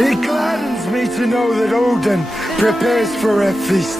It gladdens me to know that Odin prepares for a feast.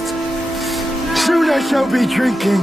Soon I shall be drinking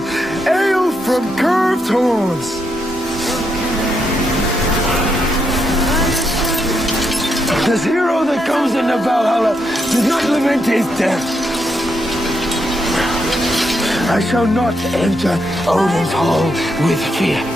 ale from curved horns. This hero that comes into Valhalla does not lament his death. I shall not enter Odin's hall with fear.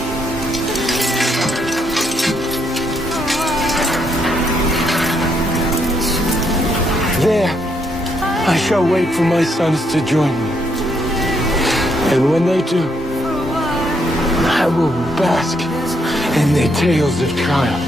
There, I shall wait for my sons to join me. And when they do, I will bask in their tales of triumph.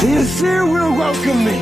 The Aesir will welcome me.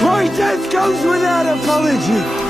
My death comes without apology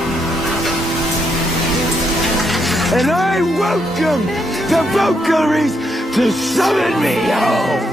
and I welcome the Valkyries to summon me home.